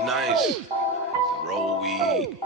be nice. Roll weed.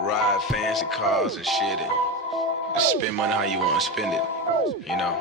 Ride fancy cars and shit. And spend money how you want to spend it. You know.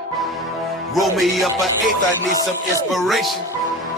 Roll me up an eighth, I need some inspiration.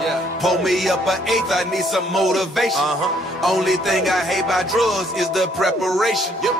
Yeah. Pull me up an eighth, I need some motivation. Uh-huh. Only thing I hate by drugs is the preparation. Yep.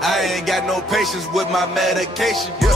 I ain't got no patience with my medication. Yep.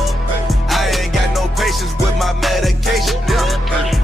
I ain't got no patience with my medication. I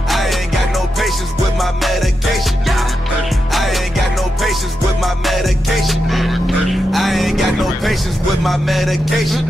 with my medication.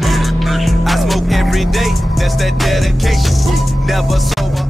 I smoke every day, that's that dedication. Never sober.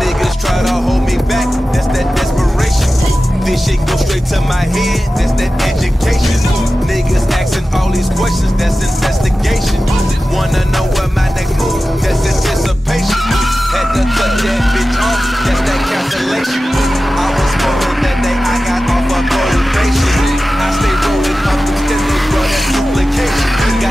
Niggas try to hold me back, that's that desperation. This shit go straight to my head, that's that education. Niggas asking all these questions, that's investigation.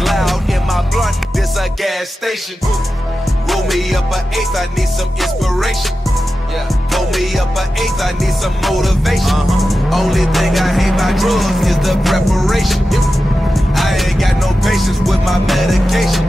Loud in my blunt, this a gas station. Roll me up an eighth, I need some inspiration. Yeah. Pull me up an eighth, I need some motivation. Uh-huh. Only thing I hate by drugs is the preparation. I ain't got no patience with my medication.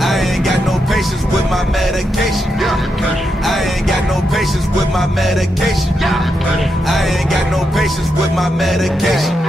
I ain't got no patience with my medication. I ain't got no patience with my medication. I ain't got no patience with my medication.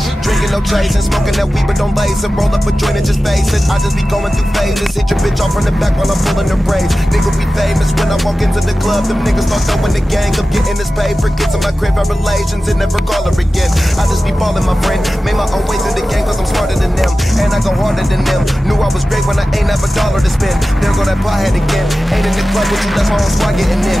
Medication. Drinking no trace and smoking that weed, but don't lace it. Roll up a joint and just face it. I just be going through phases. Hit your bitch off from the back while I'm pulling the braids. Nigga be famous when I walk into the club. Them niggas start throwing the gang up, getting this paper. Get to my crib, our relations, and never call her again. I just be falling, my friend. Made my own way through the game, cause I'm smarter than them. And I go harder than them. Knew I was great when I ain't have a dollar to spend. There go that pothead again. Ain't in the club with you, that's my own squad getting in.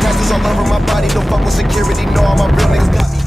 Tattoos all over my body, don't fuck with security. No, all my real niggas got me.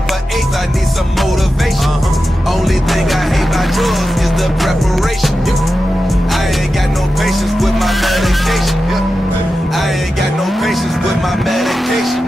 Up an eighth, I need some motivation. Uh-huh. Only thing I hate by drugs is the preparation. I ain't got no patience with my medication. I ain't got no patience with my medication.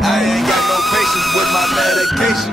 I ain't got no patience with my medication.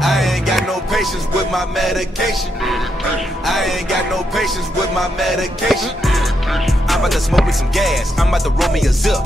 I ain't got no patience with my medication. I ain't got no patience with my medication. I'm about to smoke me some gas. I'm about to roll me a zip.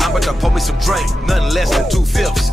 I'm about to pour me some drink, nothing less than two fifths.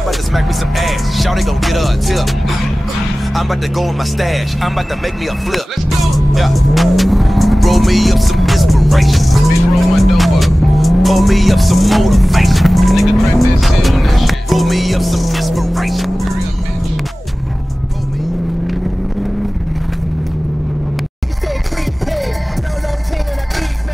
I'm about to smack me some ass. Shawty gon' get her a tip. I'm about to go in my stash. I'm about to make me a flip. Let's go. Yeah. Roll me up some inspiration.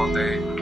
all day.